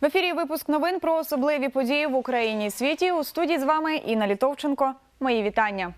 В ефірі випуск новин про особливі події в Україні і світі. У студії з вами Інна Літовченко. Мої вітання.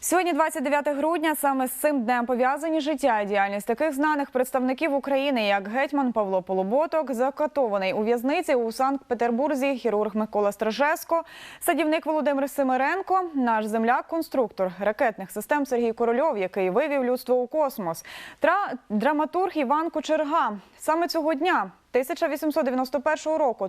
Сьогодні, 29 грудня, саме з цим днем пов'язані життя і діяльність таких знаних представників України, як гетьман Павло Полуботок, закатований у в'язниці у Санкт-Петербурзі, хірург Микола Стражеско, садівник Володимир Семеренко, наш земляк-конструктор ракетних систем Сергій Корольов, який вивів людство у космос, та драматург Іван Кочерга. Саме цього дня. 1891 року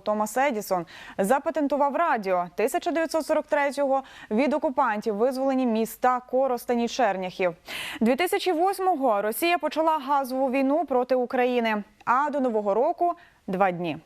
Томас Едісон запатентував радіо. 1943-го від окупантів визволені міста Коростані Черняхів. 2008-го Росія почала газову війну проти України. А до нового року два дні.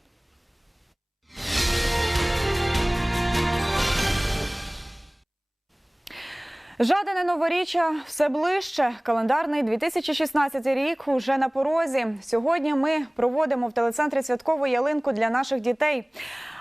Жадане новоріччя все ближче. Календарний 2016 рік уже на порозі. Сьогодні ми проводимо в телецентрі святкову ялинку для наших дітей.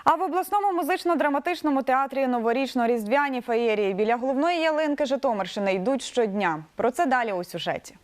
А в обласному музично-драматичному театрі новорічно-різдвяні феєрії біля головної ялинки Житомирщини йдуть щодня. Про це далі у сюжеті.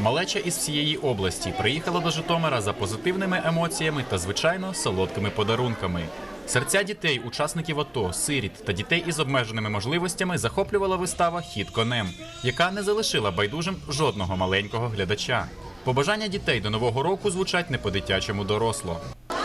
Малеча із всієї області приїхала до Житомира за позитивними емоціями та, звичайно, солодкими подарунками. Серця дітей, учасників АТО, сиріт та дітей із обмеженими можливостями захоплювала вистава Хід конем, яка не залишила байдужим жодного маленького глядача. Побажання дітей до нового року звучать не по-дитячому доросло.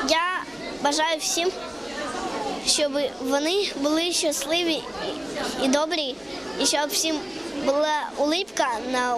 Я бажаю всім, щоб вони були щасливі і- і добрі, і щоб всім була улипка на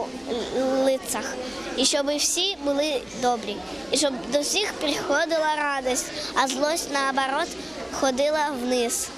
лицях, і щоб всі були добрі, і щоб до всіх приходила радість, а злость наоборот ходила вниз.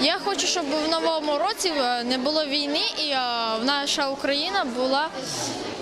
Я хочу, щоб в новому році е, не було війни і е, наша Україна була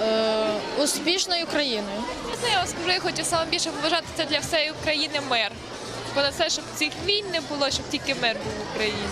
е, успішною країною. Я вам скажу, я хочу саме більше побажати це для всієї України мир. Понад все, щоб цих війн не було, щоб тільки мир був в Україні.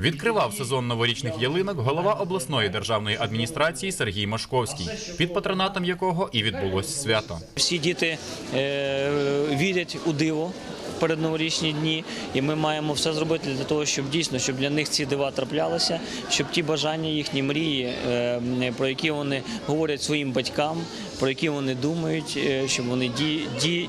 Відкривав сезон новорічних ялинок голова обласної державної адміністрації Сергій Машковський, під патронатом якого і відбулось свято. Всі діти е, вірять у диво в передноворічні дні, і ми маємо все зробити для того, щоб дійсно щоб для них ці дива траплялися, щоб ті бажання, їхні мрії, е, про які вони говорять своїм батькам, про які вони думають, е, щоб вони ді, ді,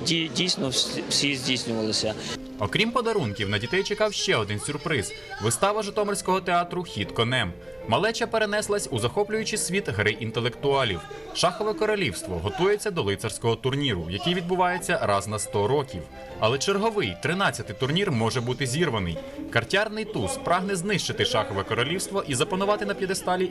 ді, дійсно всі здійснювалися. Окрім подарунків, на дітей чекав ще один сюрприз: вистава Житомирського театру Хід конем. Малеча перенеслась у захоплюючий світ гри інтелектуалів. Шахове королівство готується до лицарського турніру, який відбувається раз на 100 років. Але черговий 13-й турнір може бути зірваний. Картярний туз прагне знищити шахове королівство і запанувати на п'єдесталі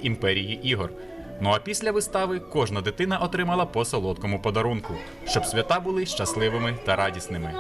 імперії ігор. Ну а після вистави кожна дитина отримала по солодкому подарунку, щоб свята були щасливими та радісними.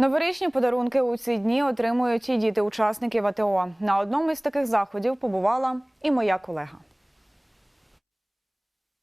Новорічні подарунки у ці дні отримують і діти-учасників АТО. На одному із таких заходів побувала і моя колега.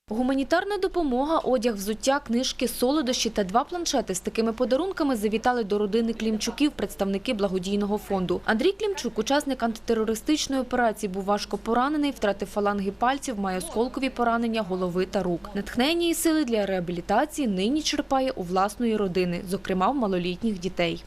Гуманітарна допомога, одяг, взуття, книжки, солодощі та два планшети з такими подарунками завітали до родини Клімчуків представники благодійного фонду. Андрій Клімчук, учасник антитерористичної операції, був важко поранений, втратив фаланги пальців, має осколкові поранення голови та рук. Натхнення і сили для реабілітації нині черпає у власної родини, зокрема в малолітніх дітей.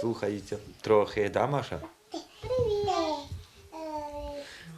Слухається трохи, да, Маша?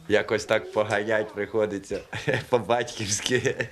Якось так поганять приходиться по-батьківськи.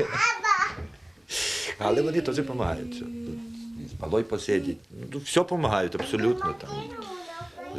Але вони теж допомагають. З малою посидіть. Ну, все допомагають абсолютно. Там,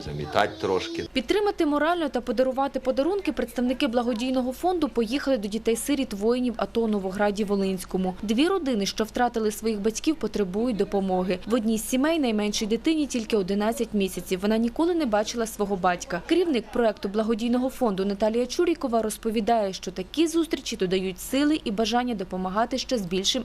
замітати трошки. Підтримати морально та подарувати подарунки представники благодійного фонду поїхали до дітей-сиріт воїнів АТО Новограді Волинському. Дві родини, що втратили своїх батьків, потребують допомоги. В одній з сімей найменшій дитині тільки 11 місяців. Вона ніколи не бачила свого батька. Керівник проекту благодійного фонду Наталія Чурікова розповідає, що такі зустрічі додають сили і бажання допомагати ще з більшим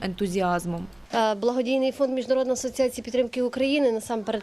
ентузіазмом. Е, Благодійний фонд Міжнародної асоціації підтримки України насамперед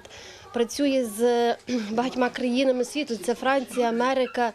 працює з багатьма країнами світу. Це Франція, Америка,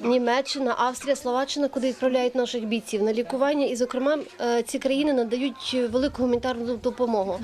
Німеччина, Австрія, Словаччина, куди відправляють наших бійців на лікування. І, зокрема, е, ці країни надають велику гуманітарну допомогу.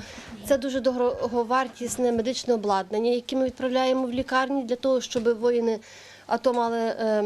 Це дуже дороговартісне медичне обладнання, яке ми відправляємо в лікарні для того, щоб воїни АТО мали е,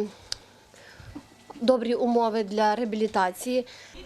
добрі умови для реабілітації.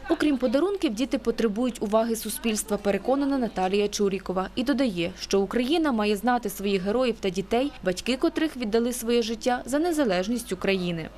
Окрім подарунків, діти потребують уваги суспільства, переконана Наталія Чурікова. І додає, що Україна має знати своїх героїв та дітей, батьки котрих віддали своє життя за незалежність України.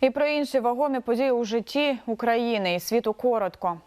І про інші вагомі події у житті України і світу коротко.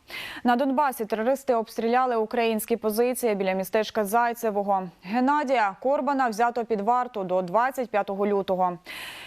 На Донбасі терористи обстріляли українські позиції біля містечка Зайцевого. Геннадія Корбана взято під варту до 25 лютого.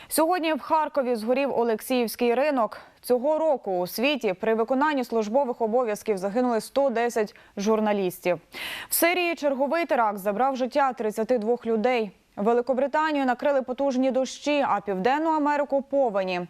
Сьогодні в Харкові згорів Олексіївський ринок. Цього року у світі при виконанні службових обов'язків загинули 110 журналістів. В Сирії черговий теракт забрав життя 32 людей. Великобританію накрили потужні дощі, а південну Америку повені.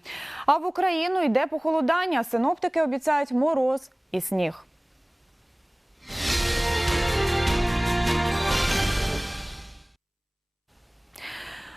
А в Україну йде похолодання. Синоптики обіцяють мороз і сніг.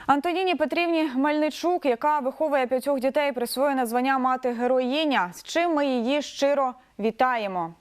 Антоніні Петрівні Мельничук, яка виховує п'ятьох дітей, присвоєне звання мати героїня. З чим ми її щиро вітаємо.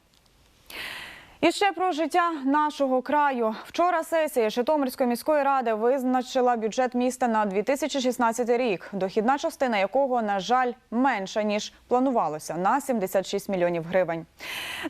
І ще про життя нашого краю. Вчора сесія Житомирської міської ради визначила бюджет міста на 2016 рік, дохідна частина якого, на жаль, менша ніж планувалося на 76 мільйонів гривень.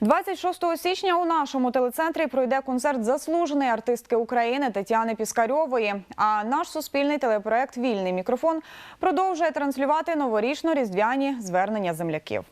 26 січня у нашому телецентрі пройде концерт заслуженої артистки України Тетяни Піскарьової. А наш суспільний телепроект Вільний мікрофон продовжує транслювати новорічно-різдвяні звернення земляків.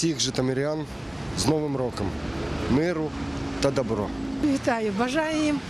Всіх житомирян з Новим роком, миру та добро. Вітаю, бажаю їм,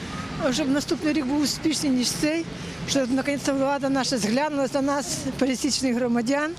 щоб наступний рік був успішний ніж цей, щоб наконець влада наша зглянулася на нас, пересічних громадян,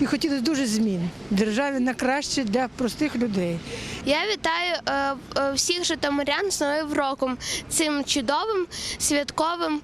і хотіли дуже змін в державі на краще для простих людей. Я вітаю е, е, всіх житомирян з Новим роком, цим чудовим святковим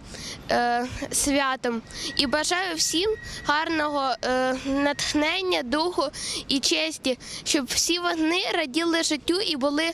е, святом. І бажаю всім гарного е, натхнення, духу і честі, щоб всі вони раділи життю і були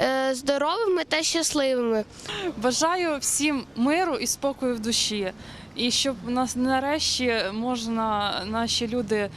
е, здоровими та щасливими. Бажаю всім миру і спокою в душі. І щоб нас нарешті можна наші люди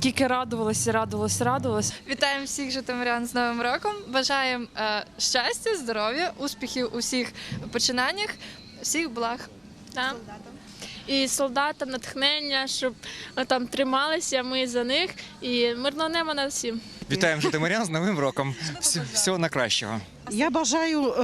тільки радувалися, радувалися, радувалися. Вітаємо всіх житомирян з Новим роком. Бажаємо е, щастя, здоров'я, успіхів у всіх починаннях, всіх благ. Так. І солдатам натхнення, щоб е, там трималися ми за них. І мирного неба над всім. Вітаємо житомирян з Новим роком. Всього найкращого. Я бажаю,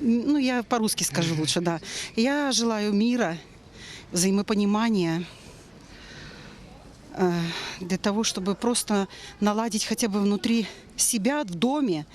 ну я по-русски скажу лучше, да. Я желаю мира, взаимопонимания, э, для того, чтобы просто наладить хотя бы внутри себя, в доме,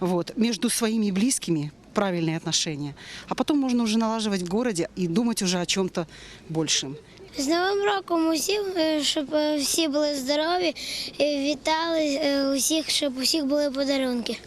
вот, между своими близкими правильные отношения. А потом можно уже налаживать в городе и думать уже о чем-то большем. З Новим роком усім, е, щоб е, всі були здорові, і вітали е, усіх, щоб усіх були подарунки.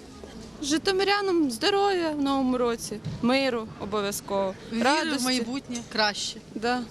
Житомирянам здоров'я в новому році, миру обов'язково, радості. майбутнє краще. Да.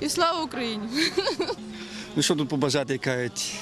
І слава Україні! Ну що тут побажати, кажуть,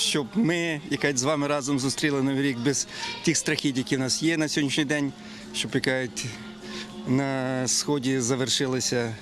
щоб ми, якась з вами разом зустріли новий рік без тих страхів, які в нас є на сьогоднішній день, щоб якась на сході завершилися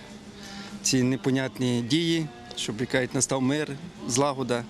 ці непонятні дії, щоб якась настав мир, злагода.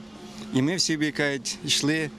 І ми всі якась йшли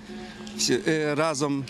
всі, е, разом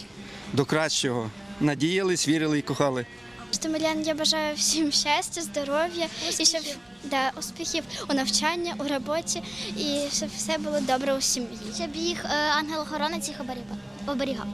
до кращого. Надіялись, вірили і кохали. Житомирян, я бажаю всім щастя, здоров'я і щоб да, успіхів у навчанні, у роботі і щоб все було добре у сім'ї. Щоб їх е, ангел-охоронець їх оберігав- оберігав.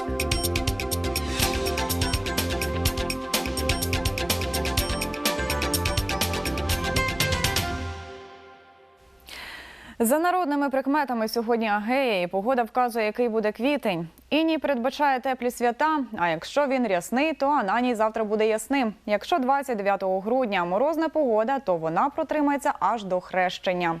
За народними прикметами сьогодні агея і погода вказує, який буде квітень. Іній передбачає теплі свята. А якщо він рясний, то Ананій завтра буде ясним. Якщо 29 грудня морозна погода, то вона протримається аж до хрещення.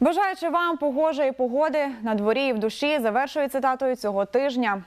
Бажаючи вам погожої погоди на дворі і в душі, завершую цитатою цього тижня.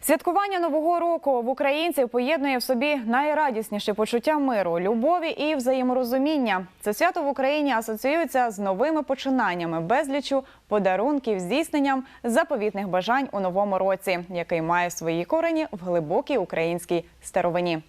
Святкування нового року в українців поєднує в собі найрадісніші почуття миру, любові і взаєморозуміння. Це свято в Україні асоціюється з новими починаннями, безлічу подарунків, здійсненням заповітних бажань у новому році, який має свої корені в глибокій українській старовині.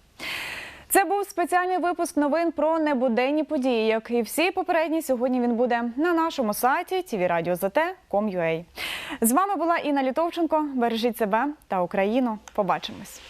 Це був спеціальний випуск новин про небуденні події. Як і всі попередні, сьогодні він буде на нашому сайті tvradio.zt.com.ua. З вами була Інна Літовченко. Бережіть себе та Україну. Побачимось.